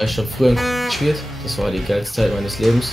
Ich habe früher gespielt, das war die geilste Zeit meines Lebens.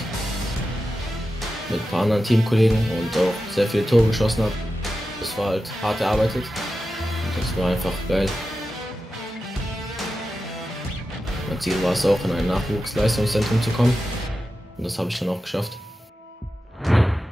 Mit ein paar anderen Teamkollegen und auch sehr viele Tore geschossen habe. Das war halt hart erarbeitet und das war einfach geil. Mein Ziel war es auch, in ein Nachwuchsleistungszentrum zu kommen und das habe ich dann auch geschafft.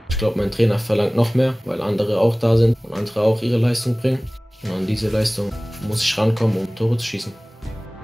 Ich glaube, mein Trainer verlangt noch mehr, weil andere auch da sind und andere auch ihre Leistung bringen. Und an diese Leistung muss ich rankommen, um Tore zu schießen.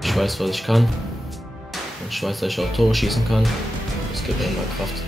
Ich weiß, was ich kann. Ich weiß, dass ich auch Tore schießen kann. Das gibt immer Kraft.